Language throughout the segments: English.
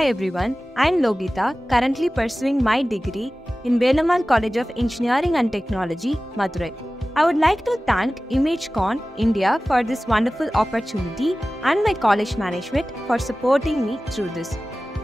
Hi everyone, I'm Loghitha, currently pursuing my degree in Velammal College of Engineering and Technology, Madurai. I would like to thank ImageCon India for this wonderful opportunity and my college management for supporting me through this.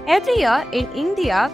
Every year in India,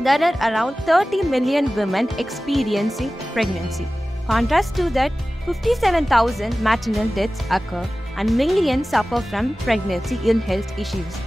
there are around 30 million women experiencing pregnancy. Contrast to that, 57,000 maternal deaths occur and millions suffer from pregnancy ill health issues.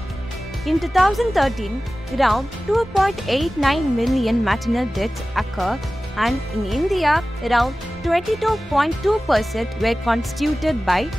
In 2013, around 2.89 million maternal deaths occur and in India, around 22.2% were constituted by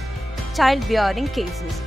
childbearing cases.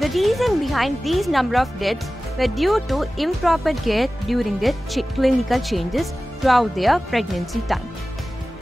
The reason behind these number of deaths were due to improper care during their clinical changes throughout their pregnancy time.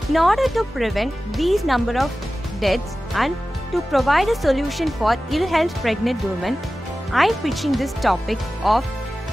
In order to prevent these number of deaths and to provide a solution for ill health pregnant women, I'm pitching this topic of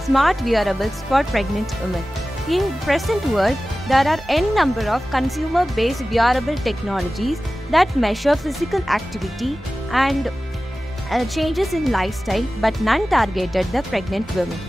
smart wearables for pregnant women. In present world, there are n number of consumer-based wearable technologies that measure physical activity and uh, changes in lifestyle, but none targeted the pregnant women.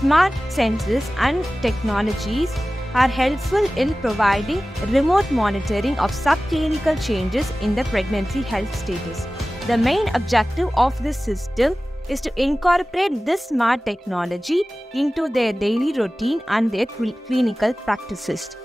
Smart sensors and technologies are helpful in providing remote monitoring of subclinical changes in the pregnancy health status. The main objective of this system is to incorporate this smart technology into their daily routine and their clinical practices.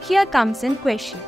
Here comes in question.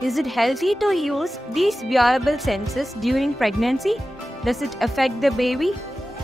Is it healthy to use these wearable sensors during pregnancy? Does it affect the baby?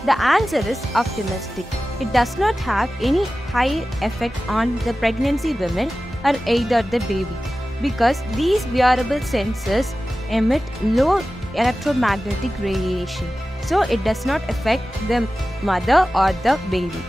The answer is optimistic. It does not have any high effect on the pregnancy women or either the baby because these wearable sensors emit low electromagnetic radiation. So it does not affect the mother or the baby.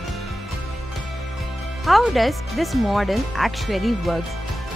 How does this model actually works?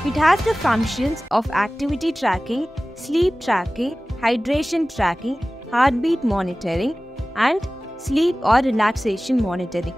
It has the functions of activity tracking, sleep tracking, hydration tracking, heartbeat monitoring, and sleep or relaxation monitoring.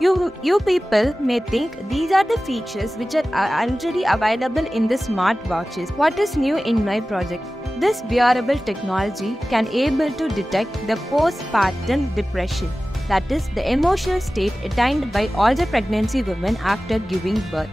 You, you people may think these are the features which are already available in the smart watches. What is new in my project? This wearable technology can able to detect the postpartum depression, that is the emotional state attained by all the pregnancy women after giving birth.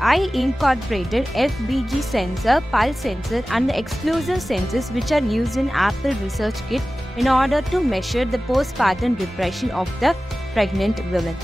I incorporated FBG sensor, pulse sensor and the exclusive sensors which are used in Apple Research Kit in order to measure the postpartum depression of the pregnant women.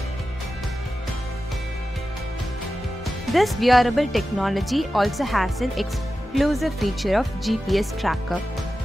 This wearable technology also has an exclusive feature of GPS tracker.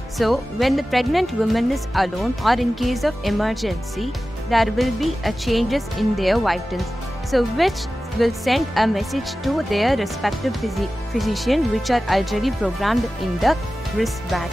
So, when the pregnant woman is alone or in case of emergency, there will be a changes in their vitals. So, which will send a message to their respective physi- physician which are already programmed in the wristband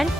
and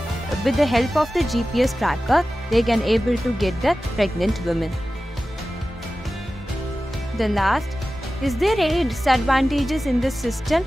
with the help of the GPS tracker they can able to get the pregnant women. The last is there any disadvantages in this system?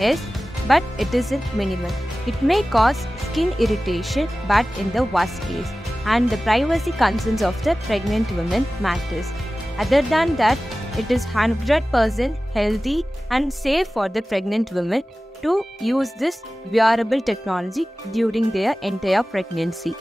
Yes, but it isn't minimal. It may cause skin irritation but in the worst case and the privacy concerns of the pregnant women matters. Other than that, it is 100% healthy and safe for the pregnant women to use this wearable technology during their entire pregnancy.